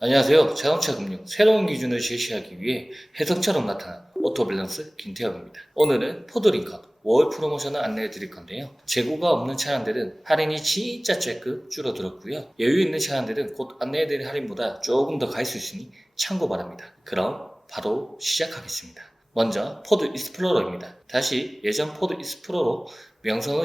안녕하세요. 자동차 금융 새로운 기준을 제시하기 위해 해석처럼 나타난 오토밸런스 김태엽입니다. 오늘은 포드링컨 월 프로모션을 안내해 드릴 건데요. 재고가 없는 차량들은 할인이 진짜 쬐끔 줄어들었고요. 여유 있는 차량들은 곧 안내해 드릴 할인보다 조금 더 갈 수 있으니 참고 바랍니다. 그럼 바로 시작하겠습니다. 먼저 포드 익스플로러입니다. 다시 예전 포드 익스플로러 명성을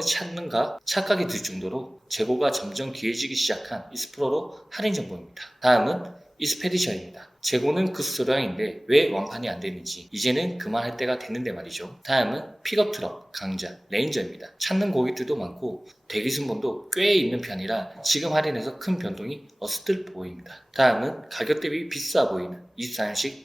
찾는가 착각이 들 정도로 재고가 점점 귀해지기 시작한 익스플로러 할인 정보입니다. 다음은 이스페디션입니다. 재고는 그 수량인데 왜 완판이 안 되는지 이제는 그만할 때가 됐는데 말이죠. 다음은 픽업 트럭, 강자, 레인저입니다. 찾는 고객들도 많고 대기 순번도 꽤 있는 편이라 지금 할인해서 큰 변동이 없을 보입니다. 다음은 가격 대비 비싸 보이는 24년식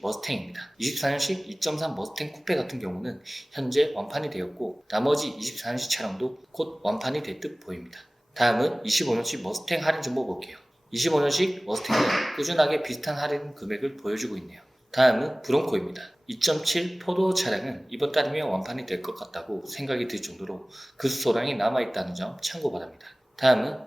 머스탱입니다. 24년식 2.3 머스탱 쿠페 같은 경우는 현재 완판이 되었고 나머지 24년식 차량도 곧 완판이 될 듯 보입니다. 다음은 25년식 머스탱 할인 정보 볼게요. 25년식 머스탱은 꾸준하게 비슷한 할인 금액을 보여주고 있네요. 다음은 브론코입니다. 2.7 포도 차량은 이번 달이면 완판이 될 것 같다고 생각이 들 정도로 그 소량이 남아있다는 점 참고 바랍니다. 다음은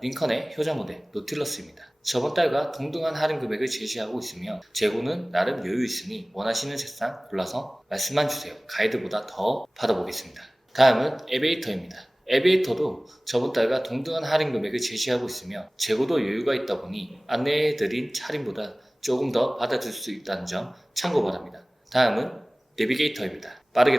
링컨의 효자 모델 노틸러스입니다. 저번 달과 동등한 할인 금액을 제시하고 있으며 재고는 나름 여유 있으니 원하시는 색상 골라서 말씀만 주세요. 가이드보다 더 받아보겠습니다. 다음은 에베이터입니다. 에베이터도 저번 달과 동등한 할인 금액을 제시하고 있으며 재고도 여유가 있다 보니 안내해드린 할인보다 조금 더 받아줄 수 있다는 점 참고 바랍니다. 다음은 내비게이터입니다. 빠르게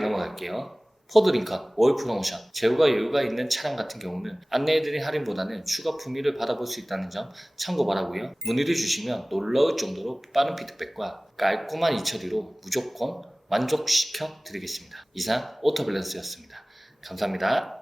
넘어갈게요. 포드 링컨 월 프로모션 재고가 여유가 있는 차량 같은 경우는 안내해드린 할인보다는 추가 품위를 받아볼 수 있다는 점 참고 바라고요. 문의를 주시면 놀라울 정도로 빠른 피드백과 깔끔한 이처리로 무조건 만족시켜 드리겠습니다. 이상 오토밸런스였습니다. 감사합니다.